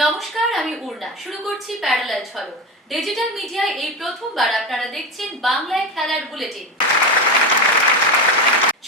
নমস্কার, আমি উর্না শুরু করছি প্যারালাল ঝলক। ডিজিটাল মিডিয়ায় এই প্রথমবার আপনারা দেখছেন বাংলায় খেলার বুলেটিন।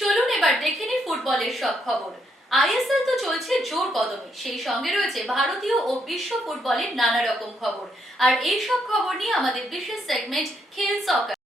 চলুন এবার দেখে নিই ফুটবলের সব খবর। আইএসএল তো চলছে জোর কদমে। সেই সঙ্গে রয়েছে ভারতীয় ও বিশ্ব ফুটবলের নানা রকম খবর। আর এই সব খবর নিয়ে আমাদের বিশেষ সেগমেন্ট খেল সকার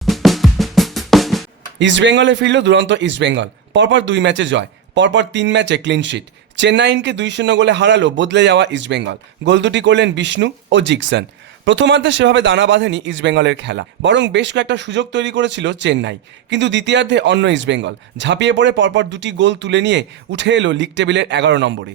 ইস্টবেঙ্গলে ফিরল দুরন্ত ইস্টবেঙ্গল পরপর দুই ম্যাচে জয়, পরপর তিন ম্যাচে ক্লিনশিট চেন্নাইনকে দুই শূন্য গোলে হারালো বদলে যাওয়া ইস্টবেঙ্গল গোল দুটি করলেন বিষ্ণু ও জিকসন। প্রথমার্ধে সেভাবে দানা বাঁধেনি ইস্টবেঙ্গলের খেলা, বরং বেশ কয়েকটা সুযোগ তৈরি করেছিল চেন্নাই। কিন্তু দ্বিতীয়ার্ধে অন্য ইস্টবেঙ্গল ঝাঁপিয়ে পড়ে পরপর দুটি গোল তুলে নিয়ে উঠে এলো লিগ টেবিলের এগারো নম্বরে।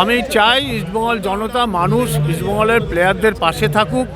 আমি চাই ইস্টবেঙ্গল জনতা, মানুষ ইস্টবেঙ্গলের প্লেয়ারদের পাশে থাকুক।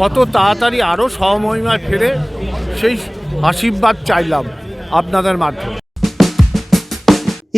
কত তাড়াতাড়ি আরও সহমহিমায় ফেরে সেই আশীর্বাদ চাইলাম আপনাদের মাধ্যমে।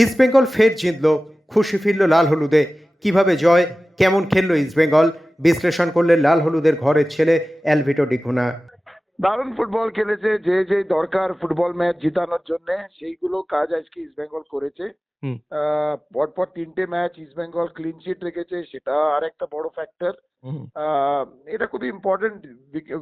ইস্টবেঙ্গল ফের জিতল খুশি ফিরল লাল হলুদে। কীভাবে জয় কেমন খেললো ইস্টবেঙ্গল বিশ্লেষণ করলে লাল হলুদের ঘরের ছেলে অ্যালভিটো ডিঘুনা দারুণ ফুটবল খেলেছে যে যে দরকার ফুটবল ম্যাচ জিতানোর জন্য সেইগুলো কাজ আজকে ইস্টবেঙ্গল করেছে। আহ, পরপর তিনটে ম্যাচ ইস্টবেঙ্গল ক্লিন শিট রেখেছে সেটা আর একটা বড় ফ্যাক্টর এটা খুবই ইম্পর্টেন্ট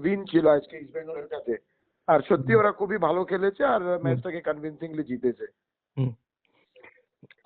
উইন ছিল আজকে ইস্টবেঙ্গলের কাছে। আর সত্যি ওরা খুবই ভালো খেলেছে আর ম্যাচটাকে কনভিনসিংলি জিতেছে।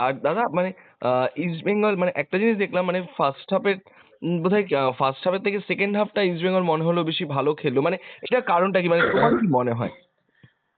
আর দাদা মানে ইস্ট বেঙ্গল মানে একটা জিনিস দেখলাম মানে ফার্স্ট হাফের বোধহয় ফার্স্ট হাফের থেকে সেকেন্ড হাফটা ইস্ট বেঙ্গল মনে হলো বেশি ভালো খেললো। মানে এটার কারণটা কি? মানে তোমার কি মনে হয়?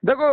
দেখো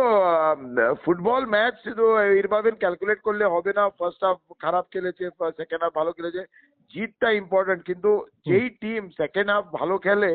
ফুটবল ম্যাচ শুধু এইভাবে ক্যালকুলেট করলে হবে না। ফার্স্ট হাফ খারাপ খেলেছে সেকেন্ড হাফ ভালো খেলেছে। জিতটা ইম্পর্টেন্ট কিন্তু যেই টিম সেকেন্ড হাফ ভালো খেলে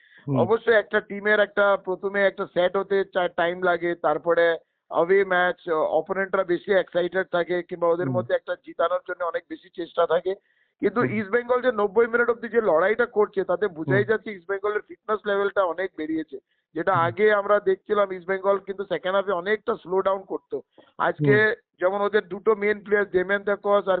অবশ্যই একটা টিমের একটা প্রথমে একটা সেট হতে টাইম লাগে তারপরে অ্যাওয়ে ম্যাচ অপোনেন্টরা বেশি এক্সাইটেড থাকে কিংবা ওদের মধ্যে একটা জিতানোর জন্য অনেক বেশি চেষ্টা থাকে। কিন্তু ইস্ট বেঙ্গল যে নব্বই মিনিট অব্দি যে লড়াইটা করছে তাতে বোঝাই যাচ্ছে ইস্ট বেঙ্গলের ফিটনেস লেভেলটা অনেক বেরিয়েছে। যেটা আগে আমরা দেখছিলাম ইস্ট বেঙ্গল কিন্তু সেকেন্ড হাফে অনেকটা স্লো ডাউন করতো। আজকে যেমন ওদের দুটো মেন প্লেয়ার জেমেন দ্যাকস আর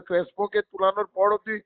ক্রেসপোকে তুলানোর পর অব্দি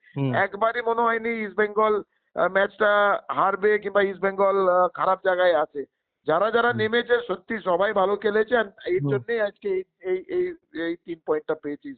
একবারই মনে হয়নি ইস্ট বেঙ্গল ম্যাচটা হারবে কিংবা ইস্ট বেঙ্গল খারাপ জায়গায় আছে। যারা যারা নেমেছে সত্যি সবাই ভালো খেলেছে এর জন্যই আজকে এই এই এই এই তিন পয়েন্টটা পেয়েছি।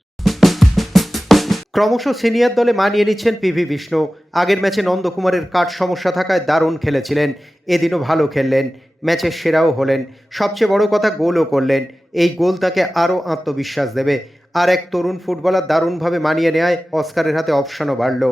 ক্রমশ সিনিয়র দলে মানিয়ে নিচ্ছেন পিভি বিষ্ণু। আগের ম্যাচে নন্দকুমারের কাঠ সমস্যা থাকায় দারুণ খেলেছিলেন। এদিনও ভালো খেললেন ম্যাচের সেরাও হলেন। সবচেয়ে বড় কথা গোলও করলেন। এই গোল তাকে আরও আত্মবিশ্বাস দেবে। আর এক তরুণ ফুটবলার দারুণভাবে মানিয়ে নেয় অস্কারের হাতে অপশানও বাড়ল।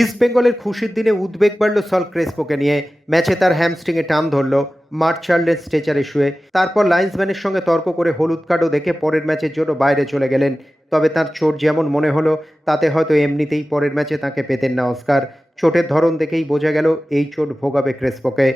ইস্ট বেঙ্গলের খুশির দিনে উদ্বেগ বাড়ল সল ক্রেসপোকে নিয়ে। ম্যাচে তার হ্যামস্ট্রিংয়ে টান ধরল মার্চ ছাড়লেন স্ট্রেচারে শুয়ে। তারপর লাইন্সম্যানের সঙ্গে তর্ক করে হলুদ কার্ডও দেখে পরের ম্যাচের জন্য বাইরে চলে গেলেন। তবে তার চোট যেমন মনে হলো, তাতে হয়তো এমনিতেই পরের ম্যাচে তাকে পেতেন না অস্কার। চোটের ধরন দেখেই বোঝা গেল, এই চোট ভোগাবে ক্রেসপোকে।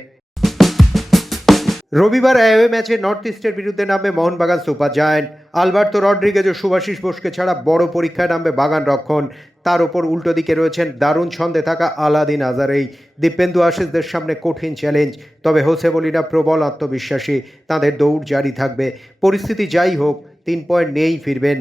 রবিবার অ্যাওয়ে ম্যাচে নর্থ ইস্টের বিরুদ্ধে নামবে Mohun Bagan super giant. Alberto Rodriguez ও সুভাশিস বোসকে ছাড়া বড় পরীক্ষায় নামবে বাগান রক্ষণ। তার ওপর উল্টো দিকে রয়েছেন দারুণ ছন্দে থাকা আলাদিন আজারেই। দীপেন্দু আশিসদের সামনে কঠিন চ্যালেঞ্জ, তবে হোসে বলিরা প্রবল আত্মবিশ্বাসী। তাদের দৌড় জারি থাকবে। পরিস্থিতি যাই হোক, তিন পয়েন্ট নেই ফিরবেন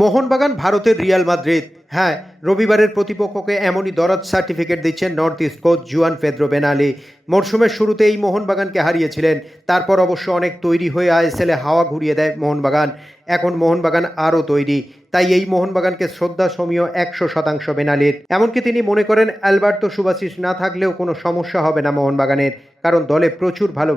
মোহনবাগান ভারতের রিয়াল মাদ্রিদ। হ্যাঁ রবিবারের প্রতিপক্ষকে এমনই দরদ সার্টিফিকেট দিচ্ছেন north east coach Juan Pedro Benali. মরশুমের শুরুতে এই মোহনবাগানকে হারিয়েছিলেন। তারপর অবশ্য অনেক তৈরি হয়ে আইএসএলে হাওয়া ঘুরিয়ে দেয় মোহনবাগান। এখন মোহনবাগান আরও তৈরি। তাই এই মোহনবাগানকে শ্রদ্ধা সমীয় একশো শতাংশ বেনালির। এমনকি তিনি মনে করেন অ্যালবার্তো সুবাসিস না থাকলেও কোনো সমস্যা হবে না মোহনবাগানের। কারণ দলে প্রচুর ভালো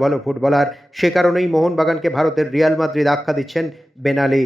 ভালো ফুটবলার। সে কারণেই মোহনবাগানকে ভারতের রিয়াল মাদ্রিদ আখ্যা দিচ্ছেন বেনালি।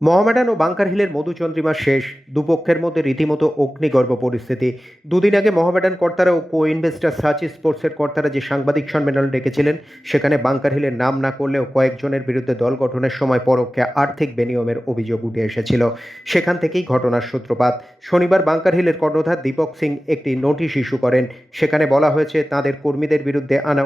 মোহামেডান ও বাংকার হিলের মধুচন্দ্রিমা শেষ। দুপক্ষের মধ্যে রীতিমতো অগ্নিগর্ভ পরিস্থিতি। দুদিন আগে মহামেডান কর্তারা ও কো ইনভেস্টার সাচি স্পোর্টসের কর্তারা যে সাংবাদিক সম্মেলন ডেকেছিলেন, সেখানে বাংকার হিলের নাম না করলেও কয়েকজনের বিরুদ্ধে দল গঠনের সময় পরোক্ষে আর্থিক বেনিয়মের অভিযোগ উঠে এসেছিল। সেখান থেকেই ঘটনার সূত্রপাত। শনিবার বাংকার হিলের কর্ণধার দীপক সিং একটি নোটিশ ইস্যু করেন। সেখানে বলা হয়েছে, তাদের কর্মীদের বিরুদ্ধে আনা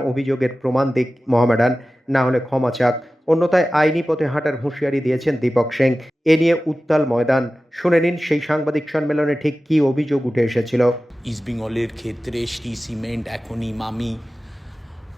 অভিযোগের প্রমাণ দিক মহামেডান, না হলে ক্ষমা চাক। অন্যথায় আইনি পথে হাঁটার হুঁশিয়ারি দিয়েছেন দীপক সিং এ নিয়ে উত্তাল ময়দান। শুনে নিন সেই সাংবাদিক সম্মেলনে ঠিক কী অভিযোগ উঠে এসেছিল। ইস্টবেঙ্গলের ক্ষেত্রে শ্রী সিমেন্ট এখনই মামি।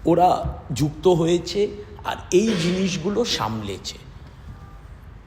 ওরা যুক্ত হয়েছে আর এই জিনিসগুলো সামলেছে।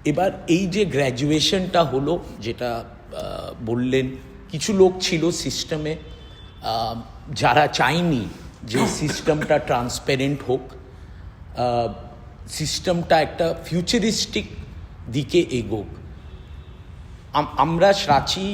এবার এই যে গ্র্যাজুয়েশনটা হলো, যেটা বললেন, কিছু লোক ছিল সিস্টেমে যারা চায়নি যে সিস্টেমটা ট্রান্সপারেন্ট হোক সিস্টেমটা একটা ফিউচারিস্টিক দিকে এগোক। আমরা সাচি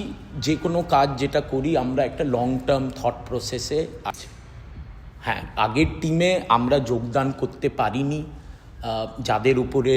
যে কোনো কাজ যেটা করি, আমরা একটা লং টার্ম থট প্রসেসে আছি। হ্যাঁ আগের টিমে আমরা যোগদান করতে পারিনি। যাদের উপরে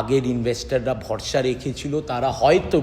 আগের ইনভেস্টাররা ভরসা রেখেছিল, তারা হয়তো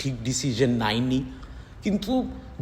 ঠিক ডিসিশন নেয়নি। কিন্তু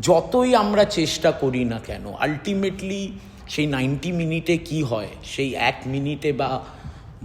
যতই আমরা চেষ্টা করি না কেন আলটিমেটলি সেই নাইনটি মিনিটে কি হয়? সেই এক মিনিটে বা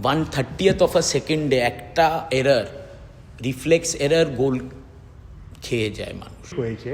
ওয়ান থার্টিয়েথ অফ আ সেকেন্ডে একটা এরার রিফ্লেক্স এরার গোল খেয়ে যায় মানুষ। হয়েছে।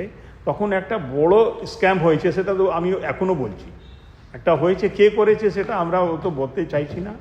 তখন একটা বড় স্ক্যাম হয়েছে সেটা তো আমি এখনও বলছি। একটা হয়েছে কে করেছে সেটা আমরা তো বলতে চাইছি না।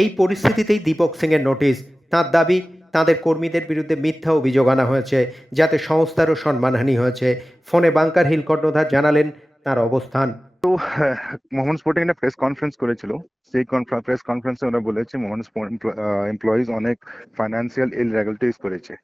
এই পরিস্থিতিতেই দীপক সিংয়ের নোটিশ তাঁর দাবি তাঁদের কর্মীদের বিরুদ্ধে মিথ্যা অভিযোগ আনা হয়েছে যাতে সংস্থারও সম্মানহানি হয়েছে। ফোনে বাংকার হিল কর্ণধার জানালেন তার অবস্থান। তো, মোহন স্পোর্টিং একটা প্রেস কনফারেন্স করেছিল। সেই প্রেস কনফারেন্সে ওরা বলেছে, মোহন এমপ্লয়িজ অনেক ফাইন্যান্সিয়াল ইলরেগুলারিটিস করেছে।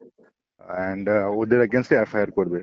অ্যান্ড ওদের এগেনস্টে এফআইআর করবে।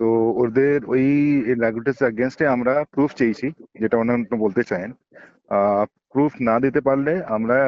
তো, ওদের ওই ইলরেগুলারিটিস এগেনস্টে আমরা প্রুফ চেয়েছি, যেটা ওনার বলতে চান প্রুফ না দিতে পারলে আমরা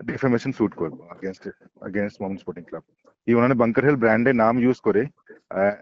ডিফেমেশন স্যুট করব against against Mohun Sporting club এই ওনারা বাঙ্কার হিল ব্র্যান্ডের নাম ইউজ করে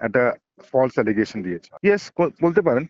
একটা ফলস অ্যালিগেশন দিয়েছে। ইয়েস বলতে পারেন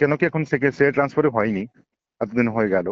কেন কি এখন শেয়ার ট্রান্সফারে হয়নি? এতদিন হয়ে গেল,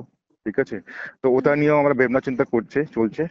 ঠিক আছে? তো ওটা নিয়েও আমরা ভাবনা চিন্তা করছে, চলছে।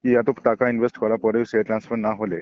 কি এত টাকা ইনভেস্ট করার পরেও শেয়ার ট্রান্সফার না হলে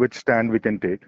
which stand we can take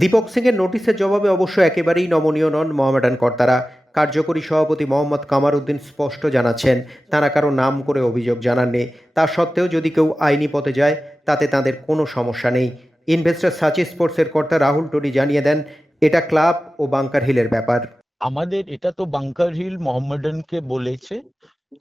Deepak Singh এর নোটিশের জবাবে অবশ্য একেবারেই নমনীয় নন মোহামেডান কর্তারা। কার্যকরী সভাপতি মোহাম্মদ কামার উদ্দিন স্পষ্ট জানাচ্ছেন, তারা কারও নাম করে অভিযোগ জানাননি। তা সত্ত্বেও যদি কেউ আইনি পথে যায়, তাতে তাদের কোনো সমস্যা নেই। ইনভেস্টর সাচি স্পোর্টসের কর্তা রাহুল টুডি জানিয়ে দেন, এটা ক্লাব ও বাংকার হিলের ব্যাপার। আমাদের, এটা তো বাংকার হিল মোহাম্মডানকে বলেছে,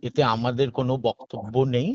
এতে আমাদের কোনো বক্তব্য নেই।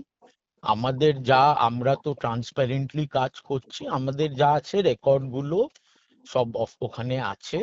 আমাদের যা, আমরা তো ট্রান্সপারেন্টলি কাজ করছি, আমাদের যা আছে রেকর্ডগুলো সব ওখানে আছে।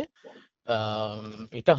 এটা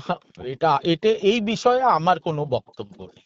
এটা এটা এই বিষয়ে আমার কোনো বক্তব্য নেই।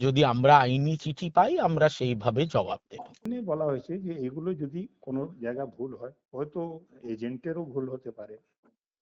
যদি আমরা আইনি চিঠি পাই, আমরা সেইভাবে জবাব দেব। বলা হয়েছে যে, এগুলো যদি কোনো জায়গা ভুল হয়, হয়তো এজেন্টেরও ভুল হতে পারে,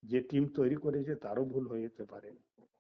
যে টিম তৈরি করেছে তারও ভুল হয়ে যেতে পারে।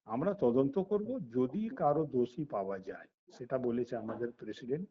আমরা তদন্ত করব যদি কারও দোষী পাওয়া যায়, সেটা বলেছে আমাদের প্রেসিডেন্ট।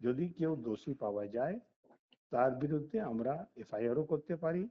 যদি কেউ দোষী পাওয়া যায়, তার বিরুদ্ধে আমরা এফআইআরও করতে পারি,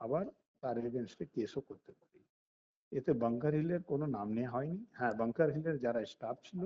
আবার তার এগেনস্টে কেসও করতে পারি। এতে বাঙ্কার হিলের কোনো নাম নেওয়া হয়নি। হ্যাঁ বাঙ্কার হিলের যারা স্টাফ ছিল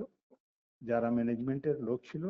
যারা ম্যানেজমেন্টের লোক ছিল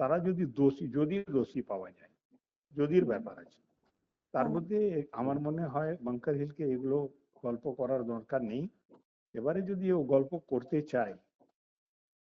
তারা যদি দোষী যদি দোষী পাওয়া যায় যদির ব্যাপার আছে। তার মধ্যে আমার মনে হয় বাংকার হিলকে এগুলো গল্প করার দরকার নেই। এবারে যদি ও গল্প করতে চায়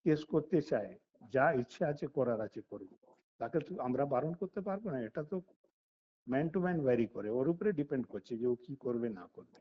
কেস করতে চায় যা ইচ্ছে আছে করার আছে করবে তাকে তো আমরা বারণ করতে পারব না এটা তো ম্যান টু ম্যান ভ্যারি করে। ওর উপরে ডিপেন্ড করছে যে ও কি করবে না করবে।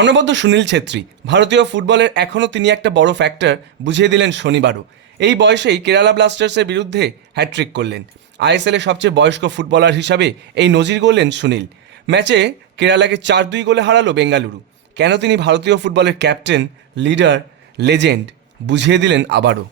অনবদ্য সুনীল ছেত্রী, ভারতীয় ফুটবলের এখনও তিনি একটা বড় ফ্যাক্টর বুঝিয়ে দিলেন শনিবারও। এই বয়সেই কেরালা ব্লাস্টার্সের বিরুদ্ধে হ্যাট্রিক করলেন। আইএসএলের সবচেয়ে বয়স্ক ফুটবলার হিসাবে এই নজির গড়লেন সুনীল। ম্যাচে কেরালাকে চার দুই গোলে হারালো বেঙ্গালুরু। কেন তিনি ভারতীয় ফুটবলের ক্যাপ্টেন, লিডার, লেজেন্ড বুঝিয়ে দিলেন আবারও।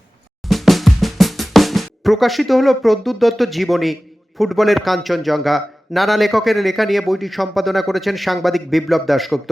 প্রকাশিত হলো প্রদ্যুৎ দত্ত জীবনী, ফুটবলের কাঞ্চনজঙ্ঘা। নানা লেখকের লেখা নিয়ে বইটি সম্পাদনা করেছেন সাংবাদিক বিপ্লব দাশগুপ্ত।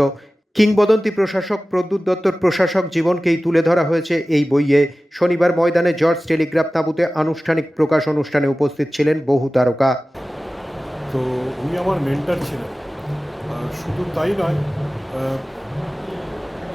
কিংবদন্তি প্রশাসক প্রদ্যুৎ দত্তর প্রশাসক জীবনকেই তুলে ধরা হয়েছে এই বইয়ে। শনিবার ময়দানে জর্জ টেলিগ্রাফ তাঁবুতে আনুষ্ঠানিক প্রকাশ অনুষ্ঠানে উপস্থিত ছিলেন বহু তারকা। তো উনি আমার মেন্টার ছিলেন। শুধু তাই নয়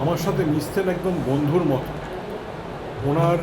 আমার সাথে মিশতেন একদম বন্ধুর মতো। ওনার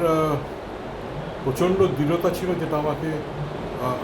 প্রচণ্ড দৃঢ়তা ছিল যেটা আমাকে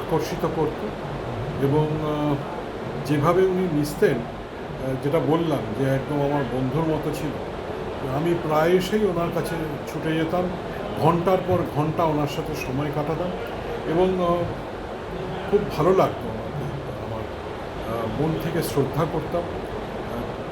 আকর্ষিত করত। এবং যেভাবে উনি মিশতেন যেটা বললাম যে একদম আমার বন্ধুর মতো ছিল আমি প্রায়শই ওনার কাছে ছুটে যেতাম, ঘণ্টার পর ঘণ্টা ওনার সাথে সময় কাটাতাম এবং খুব ভালো লাগতো আমার মন থেকে শ্রদ্ধা করতাম।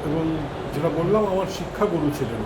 এবং যেটা বললাম, আমার শিক্ষাগুরু ছিলেন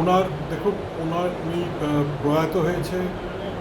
ওনার, দেখুন, ওনার, উনি প্রয়াত হয়েছে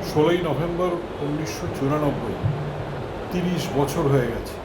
ষোলোই নভেম্বর উনিশশো চুরানব্বই, তিরিশ বছর হয়ে গেছে।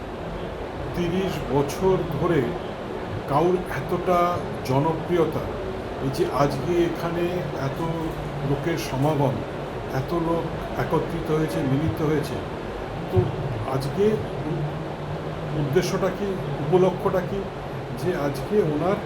তিরিশ বছর ধরে কাউর এতটা জনপ্রিয়তা, এই যে আজকে এখানে এত লোকের সমাগম, এত লোক একত্রিত হয়েছে, মিলিত হয়েছে, তো আজকে উদ্দেশ্যটা কি, উপলক্ষটা কি? যে আজকে ওনার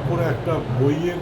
উপরে একটা বইয়ের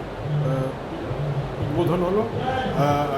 উদ্বোধন হলো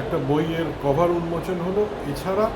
একটা বইয়ের কভার উন্মোচন হলো, এছাড়া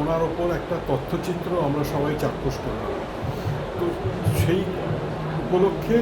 ওনার ওপর একটা তথ্যচিত্র আমরা সবাই চাক্ষুষ করলাম। তো সেই উপলক্ষে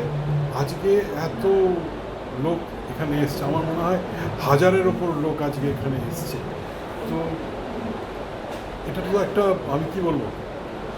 আজকে এত লোক এখানে এসছে। আমার মনে হয় হাজারের ওপর লোক আজকে এখানে এসছে। তো এটা তো একটা, আমি কি বলব?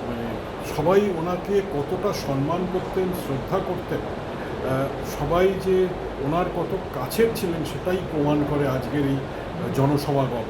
মানে সবাই ওনাকে কতটা সম্মান করতেন, শ্রদ্ধা করতেন সবাই যে ওনার কত কাছের ছিলেন সেটাই প্রমাণ করে আজকের এই জনসমাগম।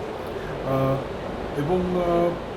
এবং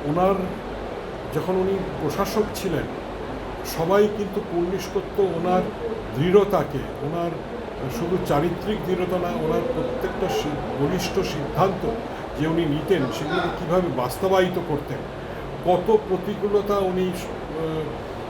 ওনার যখন উনি প্রশাসক ছিলেন, সবাই কিন্তু কুর্নিশ ওনার দৃঢ়তাকে, ওনার শুধু চারিত্রিক দৃঢ়তা না, ওনার প্রত্যেকটা বলিষ্ঠ সিদ্ধান্ত যে উনি নিতেন, সেগুলোকে কীভাবে বাস্তবায়িত করতেন, কত প্রতিকূলতা উনি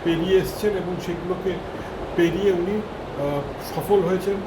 পেরিয়ে এসছেন এবং সেগুলোকে পেরিয়ে উনি সফল হয়েছেন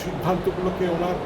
সিদ্ধান্তগুলোকে ওনার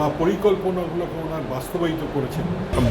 বা পরিকল্পনাগুলোকে ওনার বাস্তবায়িত করেছেন?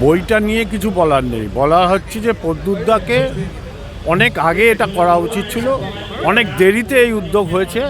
বইটা নিয়ে কিছু বলার নেই। বলা হচ্ছে যে পদ্মুদ্দাকে অনেক আগে এটা করা উচিত ছিল। অনেক দেরিতে এই উদ্যোগ হয়েছে।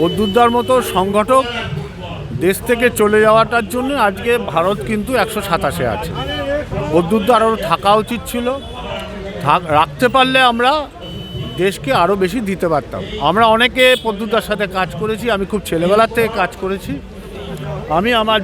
পদ্মুদ্দার মতো সংগঠক দেশ থেকে চলে যাওয়াটার জন্য আজকে ভারত কিন্তু একশো সাতাশে আছে। পদ্মুদ্দার আরও থাকা উচিত ছিল। রাখতে পারলে আমরা দেশকে আরও বেশি দিতে পারতাম। আমরা অনেকে পদ্মুদ্দার সাথে কাজ করেছি, আমি খুব ছেলেবেলার থেকে কাজ করেছি। আমি আমার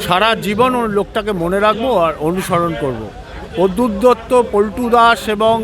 সারা জীবন ওর লোকটাকে মনে রাখব আর অনুসরণ করব। অদ্যুত দত্ত, পল্টু দাস এবং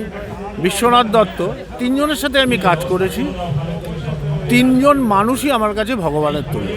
বিশ্বনাথ দত্ত তিনজনের সাথে আমি কাজ করেছি তিনজন মানুষই আমার কাছে ভগবানের তুল্য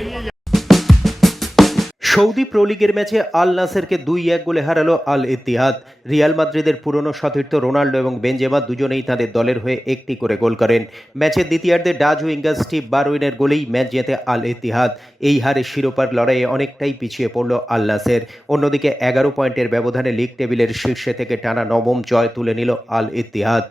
সৌদি প্রো লিগের ম্যাচে আল নাসেরকে দুই এক গোলে হারালো আল ইতিহাদ। রিয়াল মাদ্রিদের পুরনো সতীর্থ রোনাল্ডো এবং বেঞ্জেমা দুজনেই তাদের দলের হয়ে একটি করে গোল করেন। ম্যাচের দ্বিতীয়ার্ধে ডাজ উইঙ্গার স্টিভ বারউইনের গোলেই ম্যাচ জেতে আল ইতিহাদ। এই হারে শিরোপার লড়াইয়ে অনেকটাই পিছিয়ে পড়ল আল নাসের। অন্যদিকে এগারো পয়েন্টের ব্যবধানে লিগ টেবিলের শীর্ষে থেকে টানা নবম জয় তুলে নিল আল ইতিহাদ।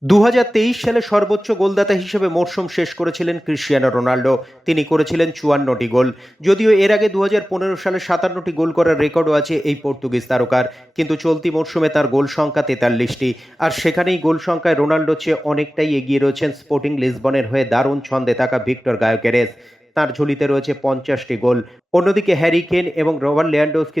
দু হাজার তেইশ সালে সর্বোচ্চ গোলদাতা হিসেবে মরশুম শেষ করেছিলেন ক্রিশ্চিয়ানো রোনাল্ডো। তিনি করেছিলেন চুয়ান্নটি গোল। যদিও এর আগে দু হাজার পনেরো সালে সাতান্নটি গোল করার রেকর্ডও আছে এই পর্তুগিজ তারকার। কিন্তু চলতি মরশুমে তার গোল সংখ্যা তেতাল্লিশটি। আর সেখানেই গোল সংখ্যায় রোনাল্ডো চেয়ে অনেকটাই এগিয়ে রয়েছেন স্পোর্টিং লিসবনের হয়ে দারুণ ছন্দে থাকা ভিক্টর গায়কেরেস। তার ঝুলিতে রয়েছে পঞ্চাশটি গোল। অন্যদিকে হ্যারি কেন এবং রবার্ট লেয়ান্ডোসকে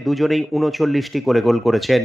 দুজনেই উনচল্লিশটি করে গোল করেছেন।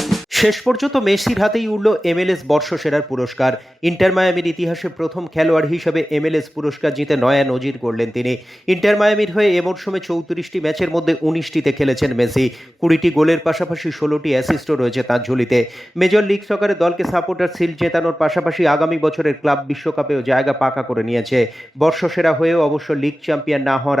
শেষ পর্যন্ত মেসির হাতেই উঠল এমএলএস বর্ষসেরার পুরস্কার। ইন্টার মায়ামির ইতিহাসে প্রথম খেলোয়াড় হিসেবে এমএলএস পুরস্কার জিতে নয়া নজির করলেন তিনি। ইন্টার মায়ামির হয়ে এ মরশুমে চৌত্রিশটি ম্যাচের মধ্যে উনিশটিতে খেলেছেন মেসি। কুড়িটি গোলের পাশাপাশি ষোলোটি অ্যাসিস্টও রয়েছে তার ঝুলিতে। মেজর লিগ সকারে দলকে সাপোর্টার সিল জেতানোর পাশাপাশি আগামী বছরের ক্লাব বিশ্বকাপেও জায়গা পাকা করে নিয়েছে। বর্ষসেরা হয়েও অবশ্য লিগ চ্যাম্পিয়ন না হওয়ার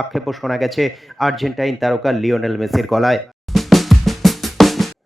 আক্ষেপও শোনা গেছে আর্জেন্টাইন তারকা লিওনেল মেসির গলায়।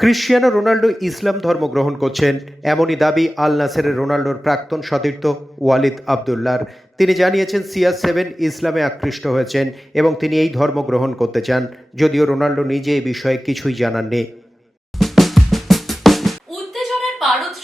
ক্রিশ্চিয়ানো রোনাল্ডো ইসলাম ধর্ম গ্রহণ করছেন। এমনই দাবি আল নাসেরের রোনাল্ডোর প্রাক্তন সতীর্থ ওয়ালিদ আবদুল্লার তিনি জানিয়েছেন সিআর সেভেন ইসলামে আকৃষ্ট হয়েছেন এবং তিনি এই ধর্ম গ্রহণ করতে চান। যদিও রোনাল্ডো নিজে এই বিষয়ে কিছুই জানাননি।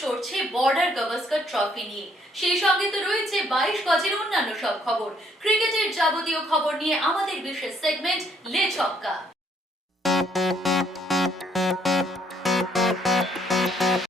চড়ছে বর্ডার গাভাস্কার ট্রফি নিয়ে। সেই সঙ্গে তো রয়েছে বাইশ গজের অন্যান্য সব খবর। ক্রিকেটের যাবতীয় খবর নিয়ে আমাদের বিশেষ সেগমেন্ট লে ছক্কা।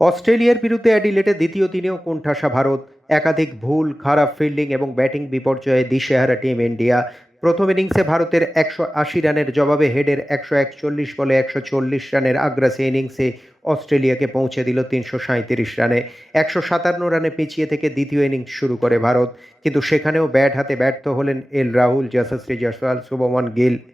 অস্ট্রেলিয়ার বিরুদ্ধে অ্যাডিলেটে দ্বিতীয় দিনেও কোণঠাসা ভারত। একাধিক ভুল, খারাপ ফিল্ডিং এবং ব্যাটিং বিপর্যয়ে দিশেহারা টিম ইন্ডিয়া। প্রথম ইনিংসে ভারতের একশো আশি রানের জবাবে হেডের একশো একচল্লিশ বলে একশো চল্লিশ রানের আগ্রাসী ইনিংসে অস্ট্রেলিয়াকে পৌঁছে দিল তিনশো সাঁত্রিশ রানে। একশো সাতান্ন রানে পিছিয়ে থেকে দ্বিতীয় ইনিংস শুরু করে ভারত। কিন্তু সেখানেও ব্যাট হাতে ব্যর্থ হলেন এল রাহুল যশস্বী জয়সওয়াল শুভমন গিল,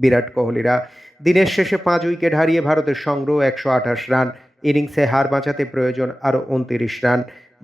বিরাট কোহলিরা। দিনের শেষে পাঁচ উইকেট হারিয়ে ভারতের সংগ্রহ একশো আঠাশ রান। ইনিংসে হার বাঁচাতে প্রয়োজন আরও উনতিরিশ রান।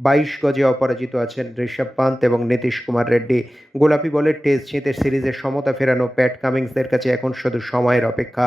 বাইশ গজে অপরাজিত আছেন ঋষভ পান্ত এবং নীতিশ কুমার রেড্ডি। গোলাপি বলের টেস্ট জিতে সিরিজের সমতা ফেরানো প্যাট কামিংসদের কাছে এখন শুধু সময়ের অপেক্ষা।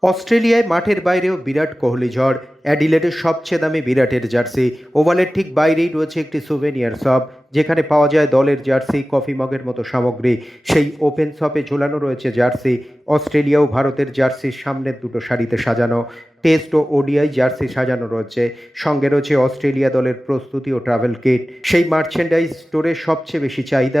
অস্ট্রেলিয়ায় মাঠের বাইরেও বিরাট কোহলি ঝড়। অ্যাডিলেডের সবচেয়ে দামি বিরাটের জার্সি। ওভালের ঠিক বাইরেই রয়েছে একটি সুভেনিয়ার শপ যেখানে পাওয়া যায় দলের জার্সি, কফি মগের মতো সামগ্রী। সেই ওপেন শপে ঝোলানো রয়েছে জার্সি। অস্ট্রেলিয়া ও ভারতের জার্সির সামনের দুটো সারিতে সাজানো। টেস্ট ও ওডিআই জার্সি সাজানো রয়েছে। সঙ্গে রয়েছে অস্ট্রেলিয়া দলের প্রস্তুতি ও ট্রাভেল কিট। সেই মার্চেন্ডাইজ স্টোরে সবচেয়ে বেশি চাহিদা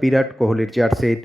বিরাট কোহলির জার্সির।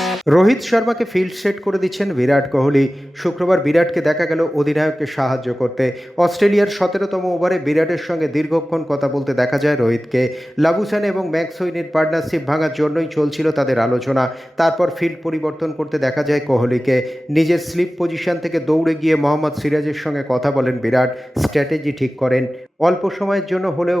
রোহিত শর্মাকে ফিল্ড সেট করে দিচ্ছেন বিরাট কোহলি। শুক্রবার বিরাটকে দেখা গেল অধিনায়ককে সাহায্য করতে। অস্ট্রেলিয়ার সতেরোতম ওভারে বিরাটের সঙ্গে দীর্ঘক্ষণ কথা বলতে দেখা যায় রোহিতকে। লাবুসান এবং ম্যাক্সওয়িনের পার্টনারশিপ ভাঙার জন্যই চলছিল তাদের আলোচনা। তারপর ফিল্ড পরিবর্তন করতে দেখা যায় কোহলিকে। নিজের স্লিপ পজিশন থেকে দৌড়ে গিয়ে মোহাম্মদ সিরাজের সঙ্গে কথা বলেন বিরাট। স্ট্র্যাটেজি ঠিক করেন। অল্প সময়ের জন্য হলেও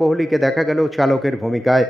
কোহলিকে দেখা গেল চালকের ভূমিকায়।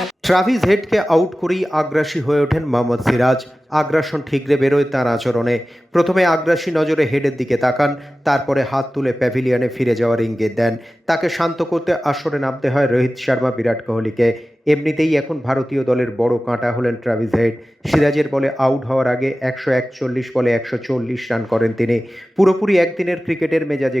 ট্রাভিস হেডকে আউট করেই আগ্রাসী হয়ে ওঠেন মোহাম্মদ সিরাজ। আগ্রাসন ঠিকরে বেরোয় তার আচরণে। প্রথমে আগ্রাসী নজরে হেডের দিকে তাকান, তারপরে হাত তুলে প্যাভিলিয়নে ফিরে যাওয়ার ইঙ্গিত দেন। তাকে শান্ত করতে আসরে নামতে হয় রোহিত শর্মা, বিরাট কোহলিকে। এমনিতেই এখন ভারতীয় দলের বড় কাঁটা হলেন ট্রাভিস হেড। সিরাজের বলে আউট হওয়ার আগে একশো একচল্লিশ বলে একশো চল্লিশ রান করেন তিনি। পুরোপুরি একদিনের ক্রিকেটের মেজাজে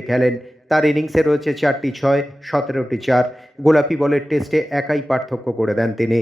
খেলেন। তার ইনিংসে রয়েছে চারটি ছয়, সতেরোটি চার। গোলাপি বলের টেস্টে একাই পার্থক্য করে দেন তিনি।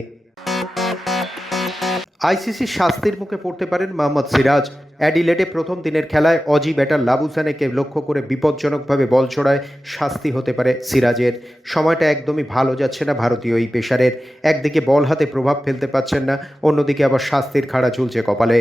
আইসিসি শাস্তির মুখে পড়তে পারেন মোহাম্মদ সিরাজ। অ্যাডিলেটে প্রথম দিনের খেলায় অজি ব্যাটার লাবুসানেকে লক্ষ্য করে বিপজ্জনকভাবে বল ছড়ায় শাস্তি হতে পারে সিরাজের। সময়টা একদমই ভালো যাচ্ছে না ভারতীয় এই পেশারের একদিকে বল হাতে প্রভাব ফেলতে পারছেন না, অন্যদিকে আবার শাস্তির খাড়া ঝুলছে কপালে।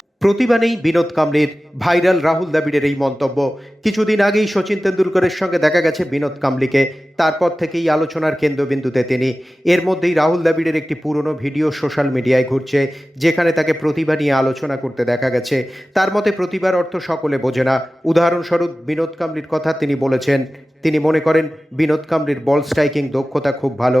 প্রতিভা নেই বিনোদ কামলির ভাইরাল রাহুল দ্রাবিড়ের এই মন্তব্য। কিছুদিন আগেই সচিন তেন্ডুলকরের সঙ্গে দেখা গেছে বিনোদ কামলিকে। তারপর থেকেই আলোচনার কেন্দ্রবিন্দুতে তিনি। এর মধ্যেই রাহুল দ্রাবিড়ের একটি পুরনো ভিডিও সোশ্যাল মিডিয়ায় ঘুরছে, যেখানে তাকে প্রতিভা নিয়ে আলোচনা করতে দেখা গেছে। তার মতে প্রতিভার অর্থ সকলে বোঝে না। উদাহরণস্বরূপ বিনোদ কামলির কথা তিনি বলেছেন, তিনি মনে করেন, বিনোদ কামলির বল স্ট্রাইকিং দক্ষতা খুব ভালো।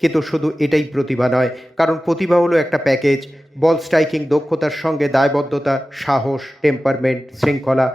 কিন্তু শুধু এটাই প্রতিভা নয়, কারণ প্রতিভা হলো একটা প্যাকেজ। বল স্ট্রাইকিং, দক্ষতার সঙ্গে দায়বদ্ধতা, সাহস, টেম্পারমেন্ট, শৃঙ্খলা,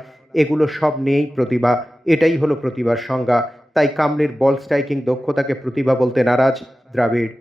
এগুলো সব নিয়েই প্রতিভা। এটাই হলো প্রতিভার সংজ্ঞা। তাই কামলির বল স্ট্রাইকিং দক্ষতাকে প্রতিভা বলতে নারাজ দ্রাবিড়।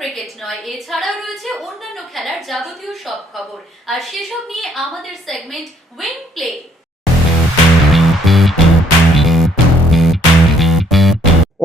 ক্রিকেট নয়, এছাড়াও রয়েছে অন্যান্য খেলার যাবতীয় সব খবর। আর সেসব নিয়ে আমাদের segment wing play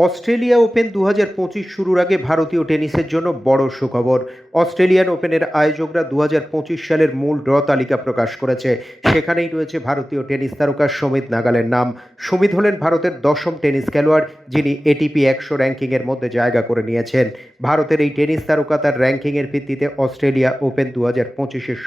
Australia Open দু পঁচিশ শুরুর আগে ভারতীয় টেনিসের জন্য বড় সুখবর। অস্ট্রেলিয়ান ওপেনের আয়োজকরা দু হাজার পঁচিশ সালের মূল ড্র তালিকা প্রকাশ করেছে। সেখানেই রয়েছে ভারতীয় টেনিস তারকা সমিত নাগালের নাম। সমিত হলেন ভারতের দশম টেনিস খেলোয়াড়, যিনি এটিপি একশো র্যাঙ্কিংয়ের মধ্যে জায়গা করে নিয়েছেন। ভারতের এই টেনিস তারকা তার র্যাঙ্কিংয়ের ভিত্তিতে অস্ট্রেলিয়া ওপেন দু হাজার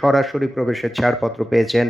সরাসরি প্রবেশের ছাড়পত্র পেয়েছেন।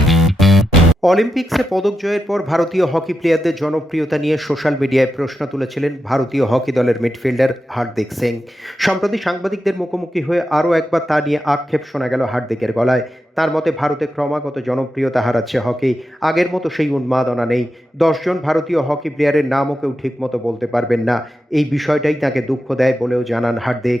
অলিম্পিক্সে পদক জয়ের পর ভারতীয় হকি প্লেয়ারদের জনপ্রিয়তা নিয়ে সোশ্যাল মিডিয়ায় প্রশ্ন তুলেছিলেন ভারতীয় হকি দলের মিডফিল্ডার হার্দিক সিং। সম্প্রতি সাংবাদিকদের মুখোমুখি হয়ে আরও একবার তা নিয়ে আক্ষেপ শোনা গেল হার্দিকের গলায়। তার মতে, ভারতে ক্রমাগত জনপ্রিয়তা হারাচ্ছে হকি। আগের মতো সেই উন্মাদনা নেই। দশজন ভারতীয় হকি প্লেয়ারের নামও কেউ ঠিকমতো বলতে পারবেন না। এই বিষয়টাই তাকে দুঃখ দেয় বলেও জানান হার্দিক।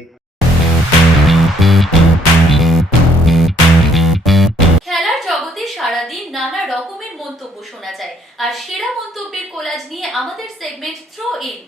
আর সেরা মন্তব্যের কোলাজ নিয়ে আমাদের সেগমেন্ট থ্রো ইন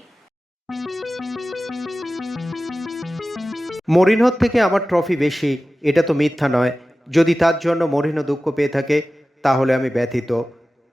মরিনহর থেকে আমার ট্রফি বেশি, এটা তো মিথ্যা নয়। যদি তার জন্য মরিনহো দুঃখ পেয়ে থাকে, তাহলে আমি ব্যথিত।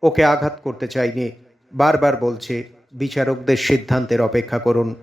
ওকে আঘাত করতে চাইনি। বারবার বলছি, বিচারকদের সিদ্ধান্তের অপেক্ষা করুন।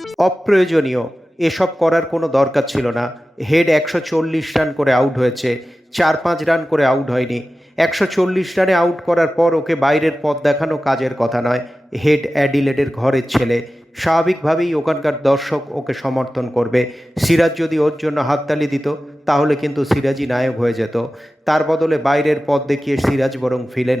অপ্রয়োজনীয়, এসব করার কোনো দরকার ছিল না। হেড একশো চল্লিশ রান করে আউট হয়েছে। চার পাঁচ রান করে আউট হয়নি। একশো চল্লিশ রানে আউট করার পর ওকে বাইরের পথ দেখানো কাজের কথা নয়। হেড অ্যাডিলেডের ঘরের ছেলে। স্বাভাবিকভাবেই ওখানকার দর্শক ওকে সমর্থন করবে। সিরাজ যদি ওর জন্য হাততালি দিত, তাহলে কিন্তু সিরাজই নায়ক হয়ে যেত। তার বদলে বাইরের পথ দেখিয়ে সিরাজ বরং ভিলেন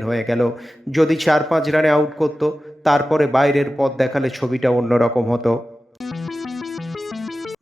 হয়ে গেল। যদি চার পাঁচ রানে আউট করত, তারপরে বাইরের পথ দেখালে ছবিটা অন্যরকম হতো।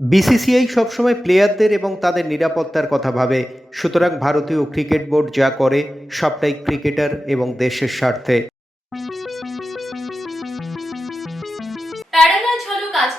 বিসিসিআই সবসময় প্লেয়ারদের এবং তাদের নিরাপত্তার কথা ভাবে। সুতরাং ভারতীয় ক্রিকেট বোর্ড যা করে, সবটাই ক্রিকেটার এবং দেশের স্বার্থে।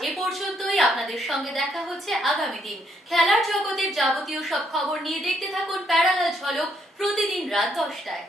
এ পর্যন্তই আপনাদের সঙ্গে দেখা হচ্ছে আগামী দিন। খেলার জগতের যাবতীয় সব খবর নিয়ে দেখতে থাকুন প্যারালাল ঝলক প্রতিদিন রাত দশটায়।